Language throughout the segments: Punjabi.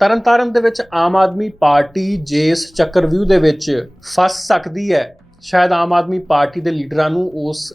ਤਰਨਤਾਰਨ ਦੇ ਵਿੱਚ ਆਮ ਆਦਮੀ ਪਾਰਟੀ ਜੇ ਇਸ ਚੱਕਰਵਿਊਹ ਦੇ ਵਿੱਚ ਫਸ ਸਕਦੀ ਹੈ। ਸ਼ਾਇਦ ਆਮ ਆਦਮੀ ਪਾਰਟੀ ਦੇ ਲੀਡਰਾਂ ਨੂੰ ਉਸ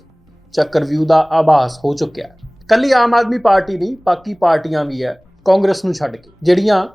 ਚੱਕਰਵਿਊ ਦਾ ਆਭਾਸ ਹੋ ਚੁੱਕਿਆ ਹੈ। ਕੱਲੀ ਆਮ ਆਦਮੀ ਪਾਰਟੀ ਨਹੀਂ, ਬਾਕੀ ਪਾਰਟੀਆਂ ਵੀ ਹੈ, ਕਾਂਗਰਸ ਨੂੰ ਛੱਡ ਕੇ, ਜਿਹੜੀਆਂ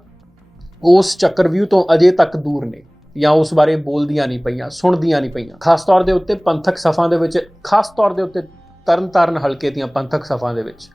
ਉਸ ਚੱਕਰਵਿਊਹ ਤੋਂ ਅਜੇ ਤੱਕ ਦੂਰ ਨੇ ਜਾਂ ਉਸ ਬਾਰੇ ਬੋਲਦੀਆਂ ਨਹੀਂ ਪਈਆਂ, ਸੁਣਦੀਆਂ ਨਹੀਂ ਪਈਆਂ। ਖਾਸ ਤੌਰ ਦੇ ਉੱਤੇ ਪੰਥਕ ਸਫਾਂ ਦੇ ਵਿੱਚ, ਖਾਸ ਤੌਰ ਦੇ ਉੱਤੇ ਤਰਨਤਾਰਨ ਹਲਕੇ ਦੀਆਂ ਪੰਥਕ ਸਫਾਂ ਦੇ ਵਿੱਚ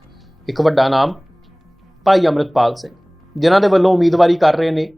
ਇੱਕ ਵੱਡਾ ਨਾਮ ਭਾਈ ਅਮਰਿਤਪਾਲ ਸਿੰਘ। ਜਿਨ੍ਹਾਂ ਦੇ ਵੱਲੋਂ ਉਮੀਦਵਾਰੀ ਕਰ ਰਹੇ ਨੇ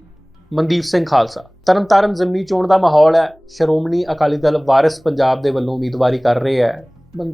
ਮਨਦੀਪ ਸਿੰਘ ਖਾਲਸਾ। ਤਰਨਤਾਰਨ ਜ਼ਮਨੀ ਚੋਣ ਦਾ ਮਾਹੌਲ ਹੈ। ਸ਼੍ਰੋਮਣੀ ਅਕਾਲੀ ਦਲ ਵਾਰਿਸ ਪੰਜਾਬ ਦੇ ਵੱਲੋਂ ਉਮੀਦਵਾਰੀ ਕਰ ਰਹੇ ਹੈ।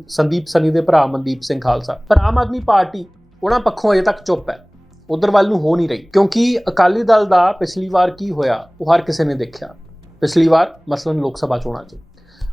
ਸੰਦੀਪ ਸਨੀ ਦੇ ਭਰਾ ਮਨਦੀਪ ਸਿੰਘ ਖਾਲਸਾ। ਪਰ ਆਮ ਆਦਮੀ ਪਾਰਟੀ ਉਹਨਾਂ ਪੱਖੋਂ ਅਜੇ ਤੱਕ ਚੁੱਪ ਹੈ। ਉਧਰ ਵੱਲ ਨੂੰ ਹੋ ਨਹੀਂ ਰਹੀ। ਕਿਉਂਕਿ ਅਕਾਲੀ ਦਲ ਦਾ ਪਿਛਲੀ ਵਾਰ ਕੀ ਹੋਇਆ, ਉਹ ਹਰ ਕਿਸੇ ਨੇ ਦੇਖਿਆ। ਪਿਛਲੀ ਵਾਰ ਮਸਲਨ ਲੋਕ ਸਭਾ ਚੋਣਾਂ 'ਚ।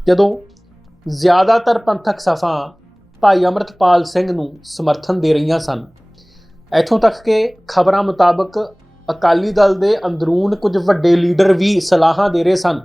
ਜਦੋਂ ਜ਼ਿਆਦਾਤਰ ਪੰਥਕ ਸਫਾਂ ਭਾਈ ਅਮਰਤਪਾਲ ਸਿੰਘ ਨੂੰ ਸਮਰਥਨ ਦੇ ਰਹੀਆਂ ਸਨ ਇੱਥੋਂ ਤੱਕ ਕਿ ਖਬਰਾਂ ਮੁਤਾਬਕ ਅਕਾਲੀ ਦਲ ਦੇ ਅੰਦਰੂਨ ਕੁਝ ਵੱਡੇ ਲੀਡਰ ਵੀ ਸਲਾਹਾਂ ਦੇ ਰਹੇ ਸਨ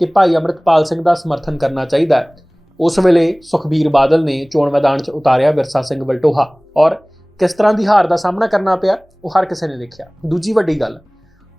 ਕਿ ਭਾਈ ਅਮਰਤਪਾਲ ਸਿੰਘ ਦਾ ਸਮਰਥਨ ਕਰਨਾ ਚਾਹੀਦਾ ਹੈ। ਉਸ ਵੇਲੇ ਸੁਖਬੀਰ ਬਾਦਲ ਨੇ ਚੋਣ ਮੈਦਾਨ 'ਚ ਉਤਾਰਿਆ ਵਿਰਸਾ ਸਿੰਘ ਵਲਟੋਹਾ ਔਰ ਕਿਸ ਤਰ੍ਹਾਂ ਦੀ ਹਾਰ ਦਾ ਸਾਹਮਣਾ ਕਰਨਾ ਪਿਆ, ਉਹ ਹਰ ਕਿਸੇ ਨੇ ਦੇਖਿਆ। ਦੂਜੀ ਵੱਡੀ ਗੱਲ,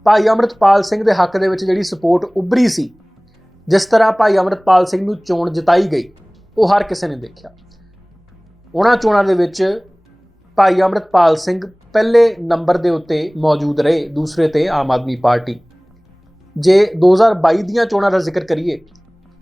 ਭਾਈ ਅਮਰਤਪਾਲ ਸਿੰਘ ਦੇ ਹੱਕ ਦੇ ਵਿੱਚ ਜਿਹੜੀ ਸਪੋਰਟ ਉੱਭਰੀ ਸੀ, ਜਿਸ ਤਰ੍ਹਾਂ ਭਾਈ ਅਮਰਤਪਾਲ ਸਿੰਘ ਨੂੰ ਚੋਣ ਜਿਤਾਈ ਗਈ, ਉਹ ਹਰ ਕਿਸੇ ਨੇ ਦੇਖਿਆ। ਉਹਨਾਂ ਚੋਣਾਂ ਦੇ ਵਿੱਚ ਭਾਈ ਅਮਰਤਪਾਲ ਸਿੰਘ ਪਹਿਲੇ ਨੰਬਰ ਦੇ ਉੱਤੇ ਮੌਜੂਦ ਰਹੇ, ਦੂਸਰੇ ਤੇ ਆਮ ਆਦਮੀ ਪਾਰਟੀ। ਜੇ 2022 ਦੀਆਂ ਚੋਣਾਂ ਦਾ ਜ਼ਿਕਰ ਕਰੀਏ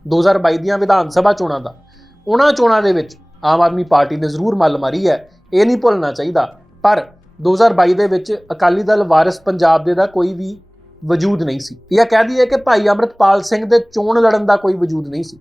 2022 ਦੀਆਂ ਵਿਧਾਨ ਸਭਾ ਚੋਣਾਂ ਦਾ, ਉਹਨਾਂ ਚੋਣਾਂ ਦੇ ਵਿੱਚ ਆਮ ਆਦਮੀ ਪਾਰਟੀ ਨੇ ਜ਼ਰੂਰ ਮੱਲ ਮਾਰੀ ਹੈ, ਇਹ ਨਹੀਂ ਭੁੱਲਣਾ ਚਾਹੀਦਾ। ਪਰ 2022 ਦੇ ਵਿੱਚ ਅਕਾਲੀ ਦਲ ਵਾਰਿਸ ਪੰਜਾਬ ਦੇ ਦਾ ਕੋਈ ਵੀ ਵਜੂਦ ਨਹੀਂ ਸੀ। ਇਹ ਕਹਿ ਦਈਏ ਕਿ ਭਾਈ ਅਮਰਤਪਾਲ ਸਿੰਘ ਦੇ ਚੋਣ ਲੜਨ ਦਾ ਕੋਈ ਵਜੂਦ ਨਹੀਂ ਸੀ।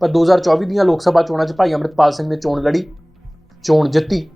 ਪਰ 2024 ਦੀਆਂ ਲੋਕ ਸਭਾ ਚੋਣਾਂ 'ਚ ਭਾਈ ਅਮਰਤਪਾਲ ਸਿੰਘ ਨੇ ਚੋਣ ਲੜੀ, ਚੋਣ ਜਿੱਤੀ।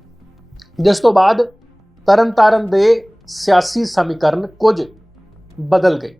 ਜਿਸ ਤੋਂ ਬਾਅਦ ਤਰਨਤਾਰਨ ਦੇ ਸਿਆਸੀ ਸਮੀਕਰਨ ਕੁਝ ਬਦਲ ਗਏ।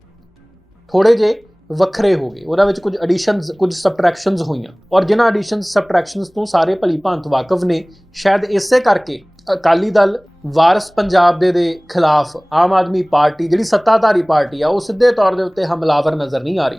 ਥੋੜੇ ਜੇ ਵੱਖਰੇ ਹੋ ਗਏ। ਉਹਦੇ ਵਿੱਚ ਕੁਝ ਐਡੀਸ਼ਨਸ ਕੁਝ ਸਬਟ੍ਰੈਕਸ਼ਨਸ ਹੋਈਆਂ। ਔਰ ਜਿਨ੍ਹਾਂ ਐਡੀਸ਼ਨਸ ਸਬਟ੍ਰੈਕਸ਼ਨਸ ਤੋਂ ਸਾਰੇ ਭਲੀ ਭਾਂਤ ਵਾਕਫ ਨੇ, ਸ਼ਾਇਦ ਇਸੇ ਕਰਕੇ ਅਕਾਲੀ ਦਲ, ਵਾਰਿਸ ਪੰਜਾਬ ਦੇ ਦੇ ਖਿਲਾਫ ਆਮ ਆਦਮੀ ਪਾਰਟੀ, ਜਿਹੜੀ ਸੱਤਾਧਾਰੀ ਪਾਰਟੀ ਆ, ਉਹ ਸਿੱਧੇ ਤੌਰ ਦੇ ਉੱਤੇ ਹਮਲਾਵਰ ਨਜ਼ਰ ਨਹੀਂ ਆ ਰਹੀ।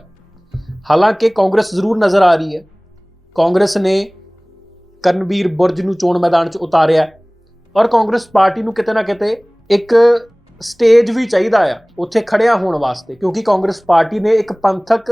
ਹਾਲਾਂਕਿ ਕਾਂਗਰਸ ਜ਼ਰੂਰ ਨਜ਼ਰ ਆ ਰਹੀ ਹੈ। ਕਾਂਗਰਸ ਨੇ ਕਰਨਵੀਰ ਬੁਰਜ ਨੂੰ ਚੋਣ ਮੈਦਾਨ 'ਚ ਉਤਾਰਿਆ। ਔਰ ਕਾਂਗਰਸ ਪਾਰਟੀ ਨੂੰ ਕਿਤੇ ਨਾ ਕਿਤੇ ਇੱਕ ਸਟੇਜ ਵੀ ਚਾਹੀਦਾ ਆ, ਉੱਥੇ ਖੜਿਆ ਹੋਣ ਵਾਸਤੇ, ਕਿਉਂਕਿ ਕਾਂਗਰਸ ਪਾਰਟੀ ਨੇ ਇੱਕ ਪੰਥਕ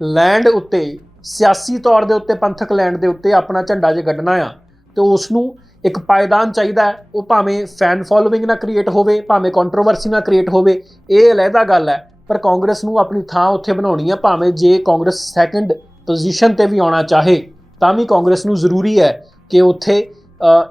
ਲੈਂਡ ਉੱਤੇ, ਸਿਆਸੀ ਤੌਰ ਦੇ ਉੱਤੇ ਪੰਥਕ ਲੈਂਡ ਦੇ ਉੱਤੇ ਆਪਣਾ ਝੰਡਾ ਜੇ ਗੱਡਣਾ ਆ, ਤੇ ਉਸ ਨੂੰ ਇੱਕ ਪਾਇਦਾਨ ਚਾਹੀਦਾ ਉਹ ਭਾਵੇਂ ਫੈਨ ਫੋਲੋਇੰਗ ਨਾ ਕ੍ਰੀਏਟ ਹੋਵੇ, ਭਾਵੇਂ ਕੰਟਰੋਵਰਸੀ ਨਾ ਕ੍ਰੀਏਟ ਹੋਵੇ, ਇਹ ਅਲੱਗਾ ਗੱਲ ਹੈ, ਪਰ ਕਾਂਗਰਸ ਨੂੰ ਆਪਣੀ ਥਾਂ ਉੱਥੇ ਬਣਾਉਣੀ ਹੈ ਭਾਵੇਂ ਜੇ ਕਾਂਗਰਸ ਸੈਕੰਡ ਪੋਜੀਸ਼ਨ ਤੇ ਵੀ ਆਉਣਾ ਚਾਹੇ, ਤਾਂ ਵੀ ਕਾਂਗਰਸ ਨੂੰ ਜ਼ਰੂਰੀ ਹੈ ਕਿ ਉੱਥੇ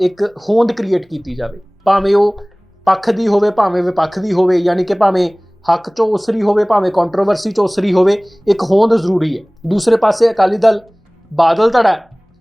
ਇੱਕ ਹੋਂਦ ਕ੍ਰੀਏਟ ਕੀਤੀ ਜਾਵੇ। ਭਾਵੇਂ ਉਹ ਪੱਖ ਦੀ ਹੋਵੇ, ਭਾਵੇਂ ਵਿਪੱਖ ਦੀ ਹੋਵੇ, ਯਾਨੀ ਕਿ ਭਾਵੇਂ ਹੱਕ ਚੋਂ ਉਸਰੀ ਹੋਵੇ, ਭਾਵੇਂ ਕੰਟਰੋਵਰਸੀ ਚੋਂ ਉਸਰੀ ਹੋਵੇ, ਇੱਕ ਹੋਂਦ ਜ਼ਰੂਰੀ ਹੈ। ਦੂਸਰੇ ਪਾਸੇ ਅਕਾਲੀ ਦਲ ਬਾਦਲ ਧੜਾ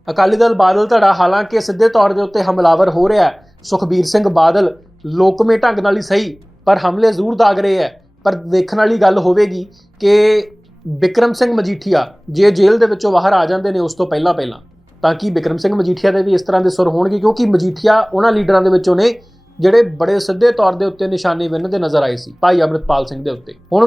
ਅਕਾਲੀ ਦਲ ਬਾਦਲ ਧੜਾ ਹਾਲਾਂਕਿ ਸਿੱਧੇ ਤੌਰ ਦੇ ਉੱਤੇ ਹਮਲਾਵਰ ਹੋ ਰਿਹਾ ਹੈ। ਸੁਖਬੀਰ ਸਿੰਘ ਬਾਦਲ ਲੋਕਮੇ ਢੰਗ ਨਾਲ ਹੀ ਸਹੀ, ਪਰ ਹਮਲੇ ਜ਼ਰੂਰ ਦਾਗ ਰਹੇ ਹੈ। ਪਰ ਦੇਖਣ ਵਾਲੀ ਗੱਲ ਹੋਵੇਗੀ ਕਿ ਵਿਕਰਮ ਸਿੰਘ ਮਜੀਠੀਆ ਜੇ ਜੇਲ੍ਹ ਦੇ ਵਿੱਚੋਂ ਬਾਹਰ ਆ ਜਾਂਦੇ ਨੇ ਉਸ ਤੋਂ ਪਹਿਲਾਂ ਪਹਿਲਾਂ ਤਾਂ ਕਿ ਬਿਕਰਮ ਸਿੰਘ ਮਜੀਠੀਆ ਦੇ ਵੀ ਇਸ ਤਰ੍ਹਾਂ ਦੇ ਸੁਰ ਹੋਣਗੇ, ਕਿਉਂਕਿ ਮਜੀਠੀਆ ਉਹਨਾਂ ਲੀਡਰਾਂ ਦੇ ਵਿੱਚੋਂ ਨੇ ਜਿਹੜੇ ਬੜੇ ਸਿੱਧੇ ਤੌਰ ਦੇ ਉੱਤੇ ਨਿਸ਼ਾਨੇ ਵਿੰਨਦੇ ਨਜ਼ਰ ਆਏ ਸੀ, ਭਾਈ ਅਮਰਿਤਪਾਲ ਸਿੰਘ ਦੇ ਉੱਤੇ। ਹੁਣ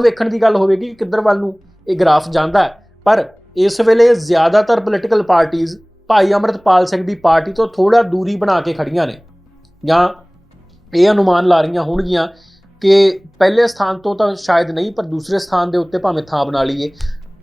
ਵੇਖਣ ਦੀ ਗੱਲ ਹੋਵੇਗੀ ਕਿ ਕਿੱਧਰ ਵੱਲ ਨੂੰ ਇਹ ਗ੍ਰਾਫ ਜਾਂਦਾ ਹੈ। ਪਰ ਇਸ ਵੇਲੇ ਜ਼ਿਆਦਾਤਰ ਪੋਲੀਟੀਕਲ ਪਾਰਟੀਆਂ ਭਾਈ ਅਮਰਿਤਪਾਲ ਸਿੰਘ ਦੀ ਪਾਰਟੀ ਤੋਂ ਥੋੜਾ ਦੂਰੀ ਬਣਾ ਕੇ ਖੜੀਆਂ ਨੇ। ਜਾਂ ਇਹ ਅਨੁਮਾਨ ਲਾ ਰਹੀਆਂ ਹੋਣਗੀਆਂ ਕਿ ਪਹਿਲੇ ਸਥਾਨ ਤੋਂ ਤਾਂ ਸ਼ਾਇਦ ਨਹੀਂ, ਪਰ ਦੂਸਰੇ ਸਥਾਨ ਦੇ ਉੱਤੇ ਭਾਵੇਂ ਥਾਂ ਬਣਾ ਲਈਏ।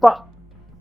ਪਰ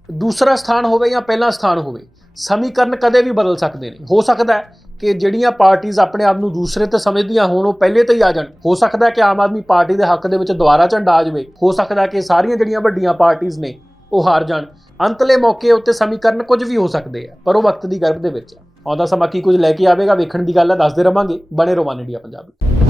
ਦੂਸਰਾ ਸਥਾਨ ਹੋਵੇ ਜਾਂ ਪਹਿਲਾ ਸਥਾਨ ਹੋਵੇ ਸਮੀਕਰਨ ਕਦੇ ਵੀ ਬਦਲ ਸਕਦੇ ਨੇ। ਹੋ ਸਕਦਾ ਹੈ ਕਿ ਜਿਹੜੀਆਂ ਪਾਰਟੀਆਂ ਆਪਣੇ ਆਪ ਨੂੰ ਦੂਸਰੇ ਤੇ ਸਮਝਦੀਆਂ ਹੋਣ, ਉਹ ਪਹਿਲੇ ਤੇ ਹੀ ਆ ਜਾਣ। ਹੋ ਸਕਦਾ ਹੈ ਕਿ ਆਮ ਆਦਮੀ ਪਾਰਟੀ ਦੇ ਹੱਕ ਦੇ ਵਿੱਚ ਦੁਬਾਰਾ ਝੰਡਾ ਆ ਜਾਵੇ। ਹੋ ਸਕਦਾ ਹੈ ਕਿ ਸਾਰੀਆਂ ਜਿਹੜੀਆਂ ਵੱਡੀਆਂ ਪਾਰਟੀਆਂ ਨੇ, ਉਹ ਹਾਰ ਜਾਣ। ਅੰਤਲੇ ਮੌਕੇ ਉੱਤੇ ਸਮੀਕਰਨ ਕੁਝ ਵੀ ਹੋ ਸਕਦੇ ਆ, ਪਰ ਉਹ ਵਕਤ ਦੀ ਗਰਭ ਦੇ ਵਿੱਚ ਆ। ਆਉਂਦਾ ਸਮਾਂ ਕੀ ਕੁਝ ਲੈ ਕੇ ਆਵੇਗਾ, ਵੇਖਣ ਦੀ ਗੱਲ ਹੈ, ਦੱਸਦੇ ਰਵਾਂਗੇ। ਬਣੇ ਰਵਾਨ ਇੰਡੀਆ ਪੰਜਾਬੀ